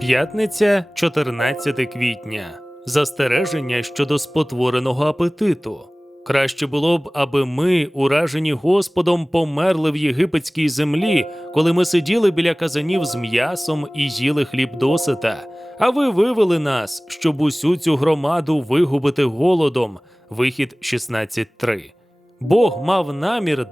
П'ятниця, 14 квітня. Застереження щодо спотвореного апетиту. Краще було б, аби ми, уражені Господом, померли в єгипетській землі, коли ми сиділи біля казанів з м'ясом і їли хліб досита. А ви вивели нас, щоб усю цю громаду вигубити голодом. Вихід 16.3. Бог мав намір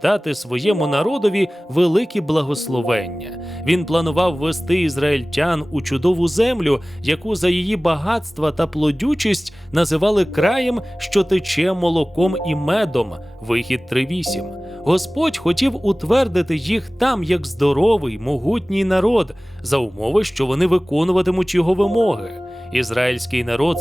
дати своєму народові великі благословення. Він планував вести ізраїльтян у чудову землю, яку за її багатства та плодючість називали краєм, що тече молоком і медом. Вихід 3.8. Господь хотів утвердити їх там як здоровий, могутній народ, за умови, що вони виконуватимуть його вимоги. Ізраїльський народ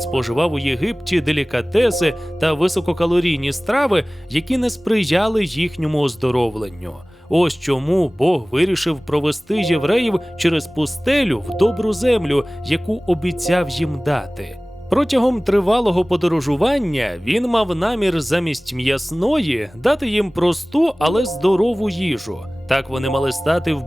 споживав у Єгипті делікатеси та висококалорійні страви, які не сприяли їхньому оздоровленню. Ось чому Бог вирішив провести євреїв через пустелю в добру землю, яку обіцяв їм дати. Протягом тривалого подорожування він мав намір замість м'ясної дати їм просту, але здорову їжу. Так вони мали стати в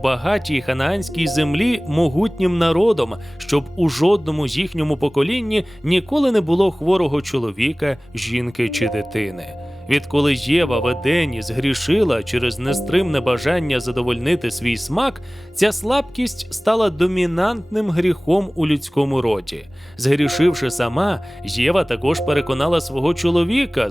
багатій ханаанській землі могутнім народом, щоб у жодному їхньому поколінні ніколи не було хворого чоловіка, жінки чи дитини. Відколи Єва в Едені згрішила через нестримне бажання задовольнити свій смак, ця слабкість стала домінантним гріхом у людському роді. Згрішивши сама, Єва також переконала свого чоловіка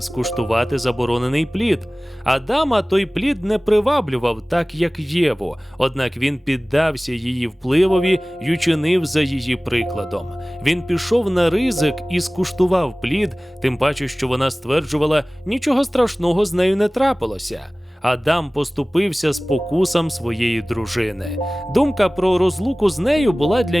скуштувати заборонений плід. Адама той плід не приваблював так, як Єву, однак він піддався її впливові й учинив за її прикладом. Він пішов на ризик і скуштував плід, тим паче, що вона стверджувала, нічого страшного з нею не трапилося. Адам поступився спокусам своєї дружини. Думка про розлуку з нею була для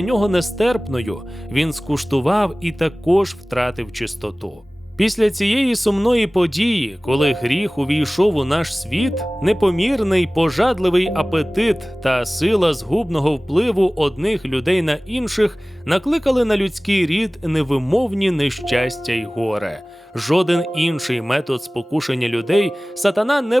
нього нестерпною. Він скуштував і також втратив чистоту. Після цієї сумної події, коли гріх увійшов у наш світ, непомірний пожадливий апетит та сила згубного впливу одних людей на інших накликали на людський рід невимовні нещастя й горе. Жоден інший метод спокушення людей сатана не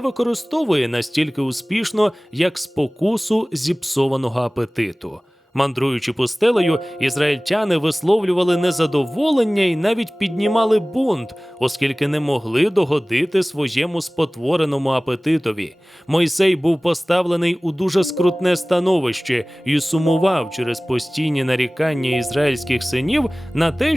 використовує настільки успішно, як спокусу зіпсованого апетиту. Мандруючи пустелею, ізраїльтяни висловлювали незадоволення і навіть піднімали бунт, оскільки не могли догодити своєму спотвореному апетитові. Мойсей був поставлений у дуже скрутне становище і сумував через постійні нарікання ізраїльських синів на те,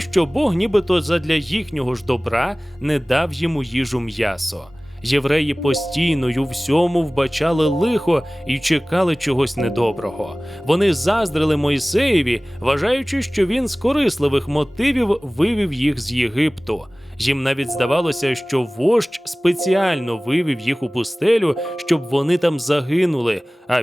що Бог, нібито задля їхнього ж добра, не дав йому їжу м'ясо. Євреї постійно й у всьому вбачали лихо і чекали чогось недоброго. Вони заздрили Мойсеєві, вважаючи, що він з корисливих мотивів вивів їх з Єгипту. Їм навіть здавалося, що вождь спеціально вивів їх у пустелю, щоб вони там загинули, а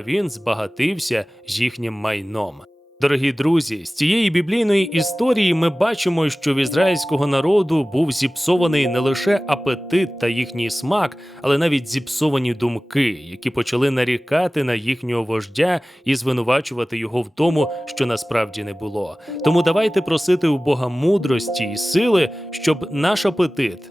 він збагатився їхнім майном. Дорогі друзі, з цієї біблійної історії ми бачимо, що в ізраїльського народу був зіпсований не лише апетит та їхній смак, але навіть зіпсовані думки, які почали нарікати на їхнього вождя і звинувачувати його в тому, що насправді не було. Тому давайте просити у Бога мудрості і сили, щоб наш апетит,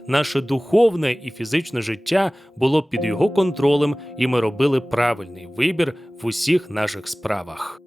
наше духовне і фізичне життя було під його контролем, і ми робили правильний вибір в усіх наших справах.